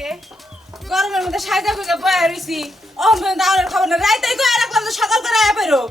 কে গরমের মধ্যে সাইজা করে বয়া রইছি। অমন দাওয়ার খবর না। রাইতেই কই রাখলাম তো সকাল করে আয়া পেরো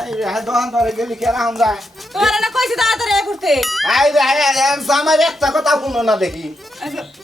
এই রে হ্যাঁ দোকান ধরে গেলি কে রাম যায় তোমার না কইছি তাড়াতাড়ি আয়া করতে এই রে হ্যাঁ আমার একটা কথা শুনো না দেখি।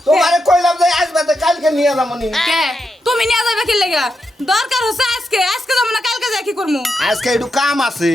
তোমারে কইলাম যে আসবে তো কালকে নিয়ে যাব নি। কে? তুমি নিয়ে যাবে কি লাগা? দরকার হচ্ছে আজকে। আজকে যাব না কালকে যাই কি করমু? আজকে একটু কাম আছে।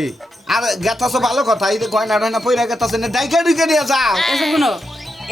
আর গেতাছো ভালো কথা এই গয়না টয়না পইরা গেতাছে না ডাইকে ডুইকে নিয়ে যাও। এসে শুনো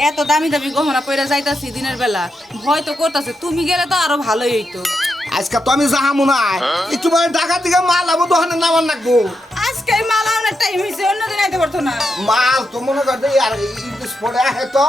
এত দামি দামি গহনা পয়রা যাইতাছি দিনের বেলা। ভয় তো করতেছে তুমি গেলে তো আরও ভালোই হইতো। আজকে তো আমি যাহামু না একটু মানে ঢাকা থেকে মাল আবো দোকানে নামান লাগবো। আজকে মাল অনেক টাইম হয়েছে অন্যদিন আইতে পারতো না। মাল তো মনে কর যে আর ইংলিশ পড়ে আহে তো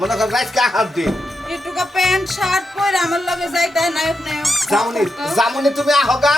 মনে কর রাজকে হাত দে একটুকা প্যান্ট শার্ট পরে আমার লগে যাইতে নায়ক নায়ক। জামুনি যামুনি তুমি আহগা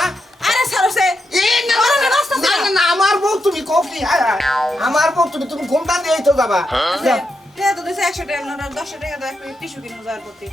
আরে সারসে এ না না, আমার বউ তুমি কফি হায় হায়। আমার বউ তুমি তুমি ঘুমটা দিয়েই তো যাবা। যাও। টাকা তো দিছে একশো টাকা নোট দশশো টাকা দাও একটা টিস্যু কিনে যাওয়ার প্রতি।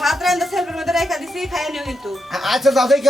ভাত রান্না সেলফের মধ্যে রেখা দিছি খাইয়ে নিও কিন্তু। আচ্ছা যাও দেখি।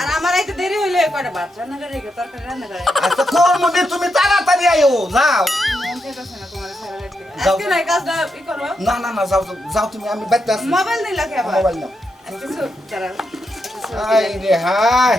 আর আমার একটু দেরি হইলে কয়টা ভাত? রান্না করে রেখে তরকারি রান্না করে। আচ্ছা কোন মনে তুমি তাড়াতাড়ি আইও যাও। আজকে নাই কাজটা ই করো। না না না যাও যাও, তুমি আমি বাইতে মোবাইল আবার? নাও। আচ্ছা আই রে হায়।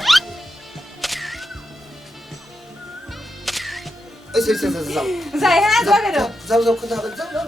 যাই হ্যাঁ যাও, যাও, যাও যাও কোথাও যাও যাও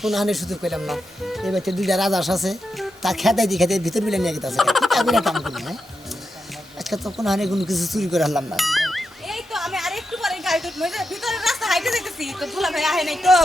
কোন হানি শুধু কইলাম না এই বাড়িতে দুইটা রাজাস আছে তা খেতে দি খেতে ভিতর বিলে নিয়ে গেছে কাম করি না আজকে তো কোন হানি কোনো কিছু চুরি করে হারলাম না। এই তো আমি আরেকটু পরে গাড়ি উঠবো এই রাস্তা হাইটে দেখতেছি তো দুলা ভাই আহে নাই তো।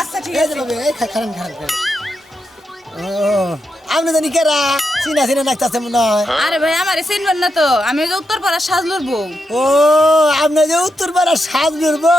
আচ্ছা ঠিক আছে। বাবা, এই খারান খারান খারান ও আপনি জানি কেরা চিনা চিনা মনে হয়। আরে ভাই আমার চিনবেন না তো। আমি যে উত্তর পাড়া সাজলুর বউ। ও আপনি যে উত্তর পাড়া সাজ বেরবো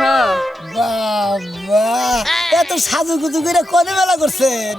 হ্যাঁ। বাবা এত সাজু গুজু করে কনে মেলা করছেন?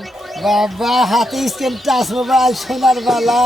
বাবা হাতে স্ক্রিন টাচ মোবাইল সোনার বালা।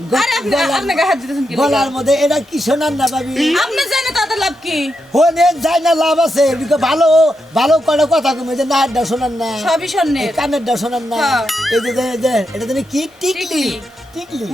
গলার- আপনি গায়ে হাত দিতেছেন কি গলার মধ্যে এটা কি সোনার না পাবি আপনি জানেন তাতে লাভ কি? হনে যাই না লাভ আছে। ভালো ভালো কটা কথা কমে যে না এটা শোনার না। সবই স্বর্ণের কানের ডা শোনার না। এই যে যে- যে এটা তুমি কি? টিকলি। টিকলি। টিকলি।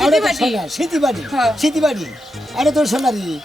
আরে তো সিটিবাড়ি। সোনা সিটিবাড়ি। আরে তোর সোনারি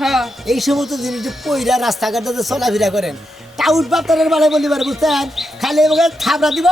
এই সমস্ত জিনিস যে পইরা রাস্তাঘাটে চলাফেরা করেন টাউট বাপ্তারের বেলায় বলি পারে বুঝছেন? খালি এবার থাবড়া দিব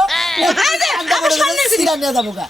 নিয়ে যাব গা।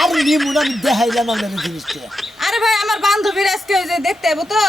আর নিমুন আমি দেখাইলাম আপনার জিনিসটা। আরে ভাই আমার বান্ধবীর আজকে ওই যে দেখতে আইবো তো?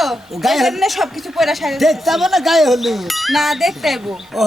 গায়ে এজন্য সবকিছু পয়রা সাইড দেখতে হবে না গায়ে হলুদ? না দেখতে আইবো। ও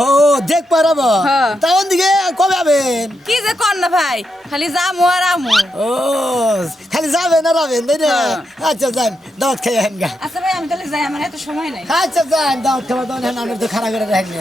দেখ পারাবো। হ্যাঁ। তাও দিকে কবে যাবেন? কি যে কর না ভাই খালি যামু আর আমু। ও খালি যাবেন আর যাবেন তাই না? হ্যাঁ। আচ্ছা যান দাওয়াত খেয়ে হেন গা। আচ্ছা ভাই আমি তাহলে যাই আমার এত সময় নাই। আচ্ছা যান দাওয়াত খাওয়া দাওয়ান হেন আমার তো খারাপ করে রাখেন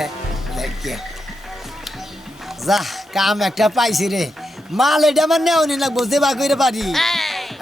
যা কাম একটা পাইছি রে। মাল এটা আমার নেওনি লাগবো বা করে পারি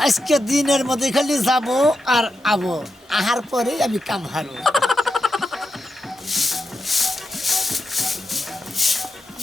আজকে দিনের মধ্যে খালি যাব আর আবো। আহার পরে আমি কাম হারবো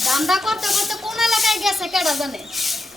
দান্দা করতে করতে কোন এলাকায় গেছে কেডা জানে?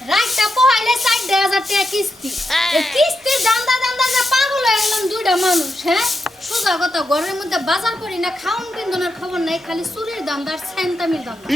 রাইটটা পোহাইলে ষাট দেড় হাজার টাকা কিস্তি। এই। কিস্তির দান্দা দান্দা যা পাগল হয়ে গেলাম দুইটা মানুষ হ্যাঁ? সোজা কথা ঘরের মধ্যে বাজার করি না খাউন বিন্দনের খবর নাই খালি চুরির দান্দার সেন্তামির দান্দা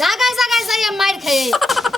জায়গায় জায়গায় যাইয়া মাইর খেয়ে কালকে রাইতে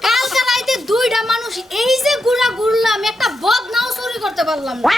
দুইটা মানুষ এই যে গুড়া ঘুরলাম একটা বদনাও চুরি করতে পারলাম না।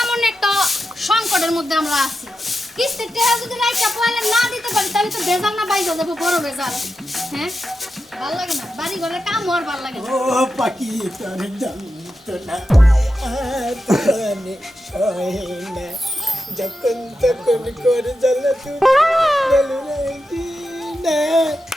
এমন একটা সংকটের মধ্যে আমরা আছি। কিস্তির টাকা যদি রাইটা পয়লা না দিতে পারি তাহলে তো বেজাল না বাইজা যাব বড় বেজাল হ্যাঁ? ভালো লাগে না? বাড়ি ঘরের কাম আর ভালো লাগে ও পাখি তোর তোরে সহে না। যখন তখন করে জ্বালা তুই না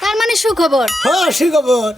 তার মানে সুখবর? হ্যাঁ সুখবর।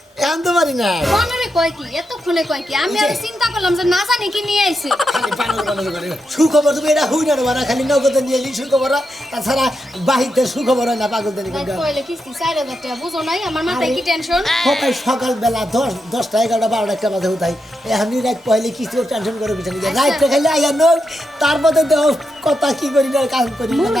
এখন তো পারি না মনে কয় কি? এতক্ষণে কয় কি? আমি আর চিন্তা করলাম যে না জানি কি নিয়ে আইছে। খালি পাগল পাগল করে? সুখবর তুমি এটা হই না বাড়া খালি নগদে নিয়ে এলি সুখবর। তাছাড়া বাহিতে সুখবর না পাগল দেনি কইলে কিস্তি চার হাজার টাকা বুঝো নাই? আমার মাথায় কি টেনশন সবাই সকাল বেলা দশ দশটা এগারোটা বারোটা একটা বাজে উঠাই। এখন রাত পয়লে কিছু টেনশন করে পিছনে যায় রাতটা খাইলে আইয়া নোক তার মধ্যে দেহ কথা কি করি না কাজ করি না না।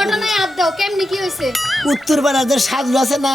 ঘটনায় হাত দাও কেমনি কি হয়েছে উত্তর বারাদের সাজু আছে না?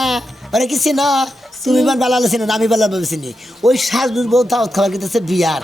ওরা কিছু না? তুমি মান বালা আলোচি না আমি বালা বলছি নি ওই সাজনুর বউ দাওয়াত খাবার খেতেছে বিয়ার।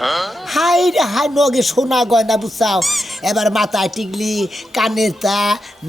হাই রে হাই নগে সোনা গয়না বুঝাও এবার মাথায় টিকলি কানের তা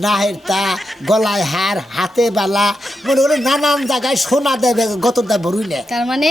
নাহের তা গলায় হার হাতে বালা। মনে করে নানান জায়গায় সোনা দেবে গতর দা ভরুই না তার মানে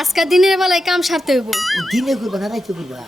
আজকে দিনের বেলায় কাম সারতে হইব। দিনে করবা না রাইতে করবা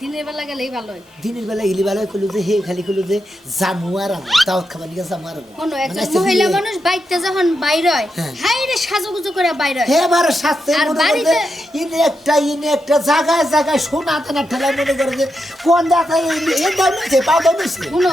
দিনের বেলা গেলেই ভালো হয় দিনের বেলা ইলি বেলায় কইলো যে হে খালি কইলো যে জামু আর আমি দাওয়াত খাবার নিয়ে জামু আর আমি। কোনো মানে একজন মহিলা মানুষ বাইতে যখন বাইর হয় হ্যাঁ। হাই রে সাজুগুজু করে বাইর হয় হে আমার সাথে আর বাড়িতে- ইনে একটা ইনে একটা জায়গায় জায়গায় সোনা টানা ঠেলা মনে করে যে কোন দাতা এ দাম নিছে পা দাম নিছে শুনো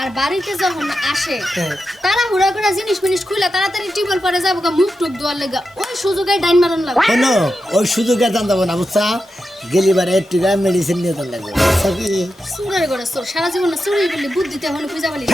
আর বাড়িতে যখন আসে হ্যাঁ। তারা হুড়া করে জিনিস মিনিস খুলে তাড়াতাড়ি টিবল পরে যাব মুখ টুক দোয়ার লেগা ওই সুযোগে ডাইন মারন লাগবে শোনো ওই সুযোগে দাম দেবো না বুঝছা গেলিবারে একটু মেডিসিন নিয়ে দাম লাগবে সবই সুরের করে সোর সারা জীবন না চুরি করলি বুদ্ধিতে এখন খুঁজে পালি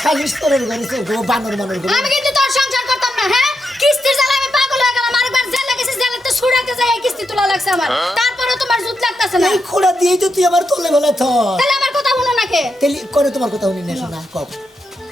খালি স্তরের ঘরে চোখ বানর বানর করে আমি কিন্তু তোর সংসার করতাম না হ্যাঁ? কিস্তির জ্বালা আমি পাগল হয়ে গেলাম আরেকবার জেল জেলে তো সুরাতে যাই কিস্তি তোলা লাগছে আমার। তারপরে তোমার জুত লাগতেছে না। এই খোলা দিয়ে তো তুই আবার তোলে বলে তো। তাহলে আমার কথা শুনো না কে? তেলি করে তোমার কথা শুনি না শোনা কক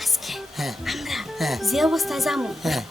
আজকে হ্যাঁ আমরা হ্যাঁ। যে অবস্থায় যাব। হ্যাঁ।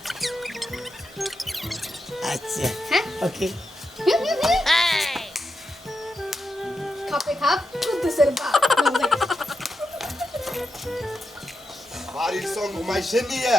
আচ্ছা। হ্যাঁ? ওকে বাড়ির সঙ্গ ঘুমাইছে নিয়ে।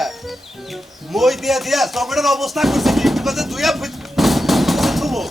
মই দিয়া দিয়া সঙ্গের অবস্থা করছে কি কথা দুইয়া থুবো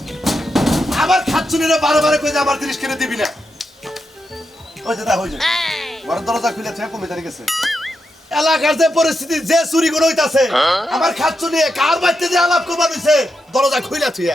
আবার খাচ্ছ বারে বারে কই যে আমার জিনিস কিনে দিবি না। ওই যে দা হয়ে যায় বড় দরজা খুলে কমে দাঁড়িয়ে গেছে। এলাকার যে পরিস্থিতি যে চুরি করে হইতাছে আমার খাচ্ছুনি কার বাড়িতে যে আলাপ করবার হইছে দরজা খুলে তুই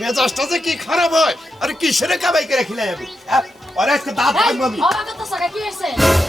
মেজাজটা যে কি খারাপ হয় আর কি সেরে কামাই করে খিলাই আমি হ্যাঁ? আরে আজকে দাঁত ভাঙবো আমি।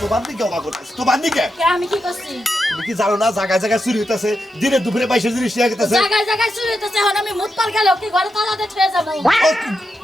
তোমার দিকে অবাক করতেছে তোমার দিকে। আমি কি করছি? তুমি কি জানো না জায়গায় জায়গায় চুরি হইতাছে দিনে দুপুরে জিনিস নিয়ে গেতেছে। জায়গায় জায়গায় চুরি হইতেছে এখন আমি মুত পার গেল কি ঘরে ছুঁয়ে যাব?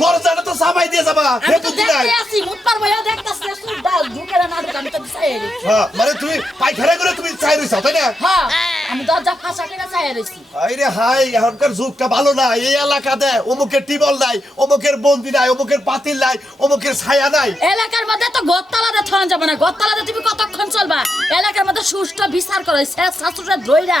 দরজাটা তো সামাই দিয়ে যাবা আমি তো দেখতে আছি মুত পার বইয়া দেখতাছি সুর ডাল ঢুকে না ঢুকে আমি তো এলি হ্যাঁ, মানে তুমি পায়খানা করে তুমি চাই রইছো তাই না? হ্যাঁ আমি দরজা ফাঁসা করে চাই রইছি। আরে হাই এখনকার যুগটা ভালো না এই এলাকাতে অমুকের টিবল নাই অমুকের বন্দি নাই অমুকের পাতিল নাই অমুকের ছায়া নাই। এলাকার মধ্যে তো গত্তালাতে থান যাবে না। গত্তালাতে তুমি কতক্ষণ চলবা? এলাকার মধ্যে সুষ্ঠু বিচার করো। শেষ শাশুড়ে ধইরা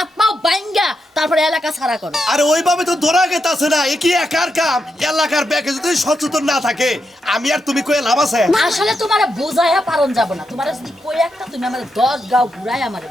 আত্মাও বাইঙ্গা তারপরে এলাকা ছাড়া করো। আরে ওইভাবে তো ধরা গেতাছে না। এ একার কাম? এলাকার ব্যাগে যদি সচেতন না থাকে আমি আর তুমি কয়ে লাভ আছে? আসলে তোমার বোঝাইয়া পারন যাব না। তোমার যদি কই একটা তুমি আমার দশ গাও ঘুরাই আমার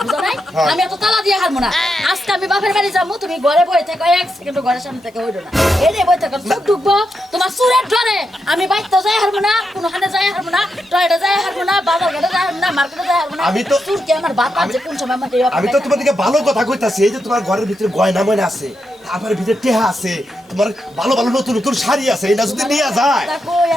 বুঝো নাই? হ্যাঁ। আমি এত তালা দিয়ে হারবো না। আজকে আমি বাপের বাড়ি যাব তুমি ঘরে বই থাকো এক সেকেন্ড ঘরের সামনে থেকে হইল না। রে বই থাকো ঢুকবো তোমার সুরের ডরে আমি বাইতে যাই হারবো না কোনোখানে যাই হারবো না টয়লেটে যাই হারবো না বাজার ঘাটে যাই হারবো না মার্কেটে যাই হারবো না। আমি তো- সুরকে আমার বাপ আছে কোন সময় আমাকে আমি তো তোমার দিকে ভালো কথা কইতাছি এই যে তোমার ঘরের ভিতরে গয়না ময়না আছে তারপরে ভিতরে টেহা আছে তোমার ভালো ভালো নতুন নতুন শাড়ি আছে এটা যদি নিয়ে যায়। কই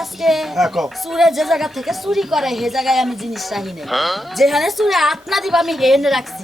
আজকে? হ্যাঁ, সুরে যে জায়গা থেকে চুরি করে হে জায়গায় আমি জিনিস রাখি নাই। যেখানে চুরে হাত না দিবা আমি হেনে রাখছি।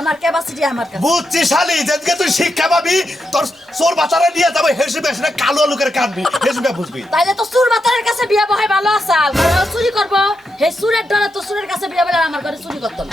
আমার ক্যাপাসিটি আমার কাছে। বুঝছি শালি যেদিকে তুই শিক্ষা পাবি তোর চোর বাচ্চারা নিয়ে যাবে হেসে বেসে কালো লোকের কাটবি হেসে বুঝবি। তাইলে তো সুর বাতারের কাছে বিয়ে বহাই ভালো আসাল কারণ চুরি করব। হে সুরের ডরে তো সুরের কাছে বিয়ে বলে আমার ঘরে চুরি করতো না।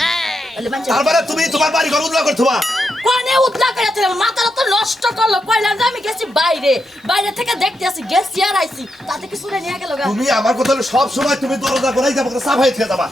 তারপরে তুমি তোমার বাড়ি ঘর উদলা করতে কোনে উদলা করে মাথাটা তো নষ্ট করল। কইলাম যে আমি গেছি বাইরে। বাইরে থেকে দেখতে আসি গেছি আর আইছি। তাতে কি সুরে নিয়ে গেল তুমি আমার কথা সব সময় তুমি দরজা গোলাই যাব সাফাই খেয়ে যাবা।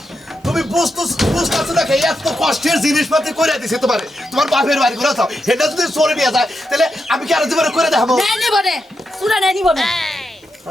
তুমি বুঝতো বুঝতেছো না এত কষ্টের জিনিসপাতি করে দিছে তোমার। তোমার বাপের বাড়ি করে যাও এটা যদি চোরে নিয়ে যায় তাহলে আমি কি আর জীবনে করে দেখাবো? নেই নিব নে সুরে নেই নিব নে।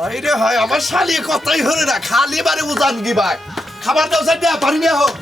এই রে হয় আমার শালি কথাই হরে না খালি বারে উজান কি ভাই? খাবার দাও সাইড দেয়া পানি নিয়ে হোক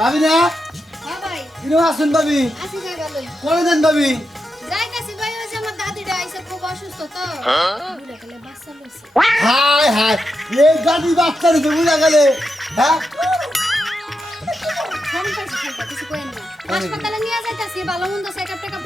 ভাবি না? হ্যাঁ ভাই। কিনো আসুন ভাবি? আসি যাই ভালোই। করে দেন ভাবি? যাইতাছি ভাই ওই যে আমার দাদিটা আইসে খুব অসুস্থ তো। বুড়া গেলে বাচ্চা লইছে এই বাচ্চা গেলে হ্যাঁ?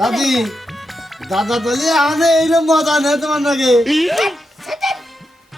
দাদি দাদা মজা নেই তোমার নাকি।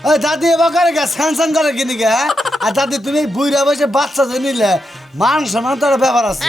ওই দাদি এবার করে গে স্যানসান করে কিনি গে হ্যাঁ? আর দাদি তুমি বুড়া বসে বাচ্চা নিলে মান সম্মান তোর ব্যাপার আছে।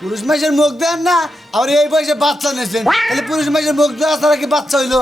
পুরুষ মাসের মুখ দেন না আর এই বয়সে বাচ্চা নিয়েছেন তাহলে পুরুষ মুখ দেওয়া ছাড়া কি বাচ্চা হইল?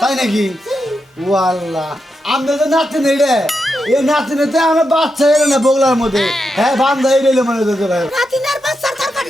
তাই নাকি? ও আল্লাহ আমরা তো নাচতে নেই রে। এই নাচতে নিতে আমরা বাচ্চা এলো না বগলার মধ্যে। হ্যাঁ বান্ধা রইল মানে তো তোরা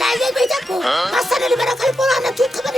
নাই যাই ভাই থাকব বাচ্চা নিলে বেড়া খালি পড়া না খাবার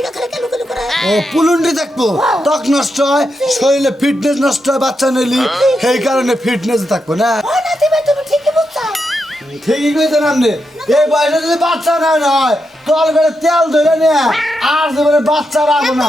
ও পুলুন্ডি থাকব ত্বক নষ্ট হয় শরীরে ফিটনেস নষ্ট হয় বাচ্চা নিলি সেই কারণে ফিটনেস থাকব না? ঠিকই কইছেন আপনি এই বয়সে যদি বাচ্চা না হয় তল করে তেল ধরে নে আর যেবারে বাচ্চা রাখব না।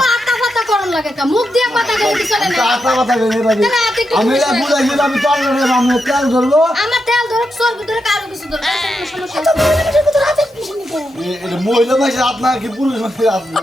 মহিলা মাসে না কি পুরুষ মাসে না?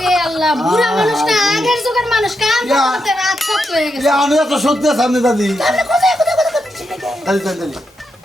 আরে আল্লাহ বুড়া মানুষ না আগের যুগের মানুষ কাম। করতে রাত শক্ত হয়ে গেছে? এ আমি এত সত্যি সামনে দাদি। তাহলে কোথায় কোথায় কোথায় পিছন নিতে দাদি দাদি দাদি।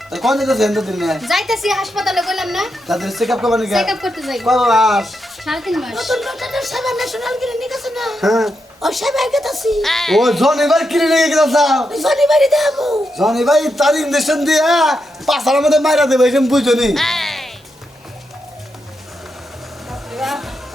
তাই কোন দিকে সেন্টার দিন না? যাইতেছি হাসপাতালে গেলাম না? তাদের চেকআপ করবেন কি চেক করতে যাই। কবে মাস সাড়ে তিন মাস। নতুন নতুন সেবা ন্যাশনাল ক্লিনিক আছে না? হ্যাঁ। ও সেবাই গেতাছি ও জন কিনে নিয়ে গেছে স্যার। শনিবারই দেবো জন এবার তার ইঞ্জেকশন দিয়ে পাশার মধ্যে মাইরা দেবে এরকম বুঝছ নি।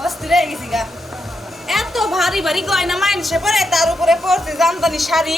অস্থির হয়ে গেছি গা। এত ভারী ভারী গয়না মাইনসে পরে তার উপরে পড়ছে জামদানি শাড়ি।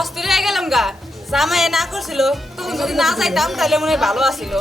অস্থির হয়ে গেলাম গা। জামাই না করছিল তখন যদি না যাইতাম তাহলে মনে ভালো আছিল।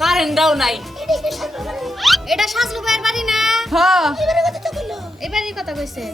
কারেন্টটাও নাই। এটা সাজলু ভাইয়ের বাড়ি না? হ্যাঁ এবারই কথা কইছে।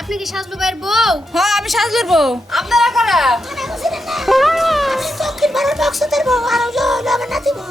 আপনি কি সাজলু ভাইয়ের বউ? হ্যাঁ আমি সাজলুর বউ। আপনারা কারা? আমি দক্ষিণ ভারত বক্স আর ওই আমার নাতি বউ।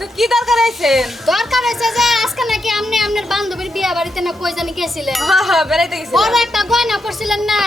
তো কি দরকার আইছেন দরকার হয়েছে যে আজকে নাকি আপনি আপনার বান্ধবীর বিয়া বাড়িতে না কই জানি গেছিলেন। হ্যাঁ হ্যাঁ বেড়াইতে গেছি বড় একটা গয়না পড়ছিলেন না?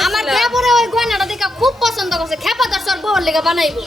আমার দেবরে ওই গয়নাটা দেখে খুব পছন্দ করছে খেপা দর্শন বউর লেগে বানাইবো।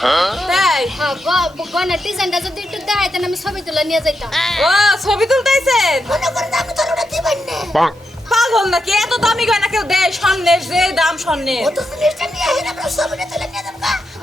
তাই? হ্যাঁ গ- গয়নার ডিজাইনটা যদি একটু দেখাইতেন আমি ছবি তুলে নিয়ে যাইতাম। ও ছবি তুলতেছেন মনে করেন আমি তোর ওটা দিবেন না। পাগল নাকি? এত দামি গয়না কেউ দেয়? স্বর্ণের যে দাম স্বর্ণের। ও তো জিনিসটা নিয়ে আসেন আমরা ছবিটা তুলে নিয়ে যাব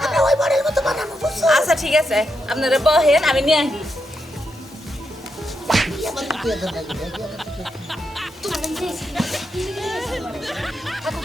আমরা ওই মডেল মতো বানাবো বুঝছ? আচ্ছা ঠিক আছে। আপনারা বহেন আমি নিয়ে আসি।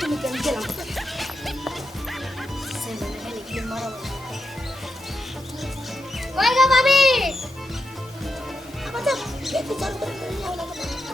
তুমি কেন গেলাম কই গো ভাবি? আমাদের একটু চালু করে নিয়ে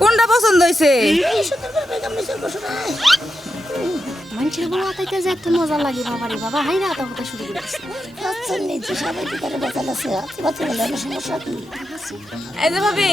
কোনটা পছন্দ হয়েছে। মানুষের বড় আতাইতে যে এত মজা লাগে বাবা রে বাবা হাই না আতা শুরু করে দিছে। আচ্ছা, সবাই কি করে বেতাল আছে? হাতে পাতে আমার সমস্যা কি? এই যে ভাবি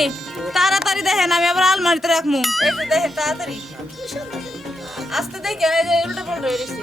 তাড়াতাড়ি দেখেন আমি আবার আলমারিতে রাখমু। এই যে দেখেন তাড়াতাড়ি। আস্তে দেখেন এই যে উল্টা পাল্টা হয়ে গেছে।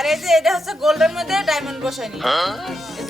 আর এই যে এটা হচ্ছে গোল্ডের মধ্যে ডায়মন্ড বসায়নি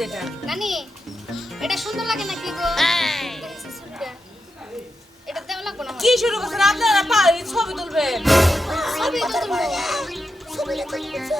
এটা। নানি এটা সুন্দর লাগে নাকি গো? এটা দেওয়া লাগবো না কি শুরু করছেন? আপনারা পারি ছবি তুলবেন। ছবি তুলবো। নিচে।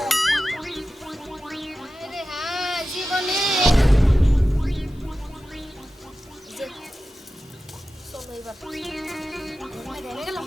হ্যাঁ জীবনে। চলো এবার। ঘুমাই গেলাম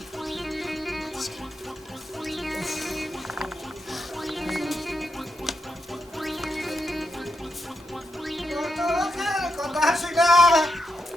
কথা আসে না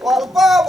অল্প বউ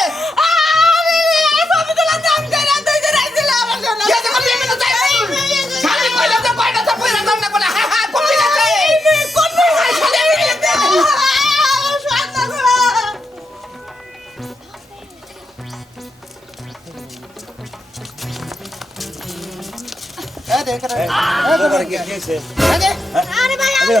আরে ভাই আমরা।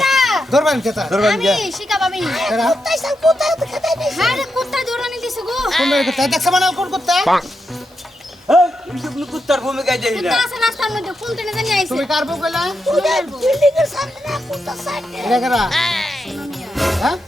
ধরবেন কেতা আমি শিকাব আমি। কোথায় সাল কোথায় তো খেতে নেই হ্যাঁ রে কুত্তা দৌড়ানি দিছে গো? কোন কেতা দেখছ মানে কোন করতে কুত্তার ভূমিকায় কুত্তা আছে রাস্তার মধ্যে কোন ট্রেনে জানি আইছে। তুমি কার বউ কইলা বিল্ডিং এর সামনে না কোথা সাইডে। এটা কারা?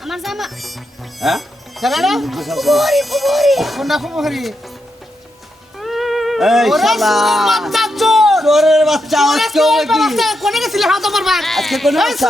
আমার জামা। হ্যাঁ? কারা রে? কুবরি কুবরি কোনটা খুব হরি এই শালা। বাচ্চা চোর চোরের বাচ্চা আজকে হবে কি? কোনে গেছিল? হাত হ্যাঁ, আমার বাপ আজকে কোনে বাচ্চা?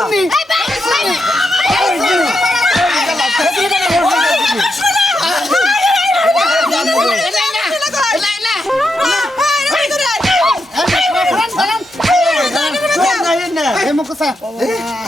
এই ভাই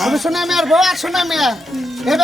আমি শোনা। মেয়ার বউ আর শোনা। মেয়া এই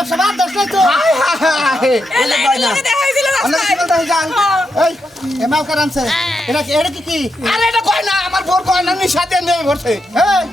এটা কি কি আরে এটা কয় না? আমার বোর কয় না নিশা দিয়ে নেমে পড়ছে এই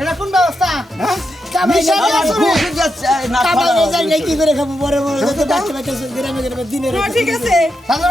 এটা কোন ব্যবস্থা? হ্যাঁ, ঠিক আছে। সামনে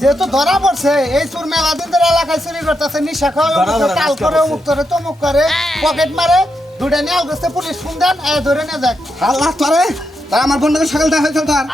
যেহেতু ধরা পড়ছে এই সুর মেলা দিন ধরে এলাকায় চুরি করতেছে নিশা খাওয়া তাল করে অমুক করে তমুক করে পকেট মারে দুটা নিয়ে পুলিশ ফোন দেন এ ধরে নিয়ে যাক। আল্লাহ তোরে তাই আমার বোনটাকে সকাল দেখা হয়েছিল তার।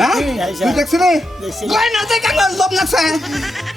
হ্যাঁ? তুই দেখছি। লোভ লাগছে।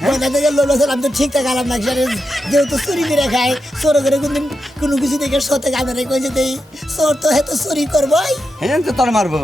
বইনা থেকে লোলো সালাম তো ঠিক থাকে আলাম না যেহেতু চুরি করে খায় চোর করে কোনদিন কোনো কিছু দেখে সতে কামে রেখে কইছে দেই চোর তো হয়তো চুরি করব হ্যাঁ তো তোর মারবো।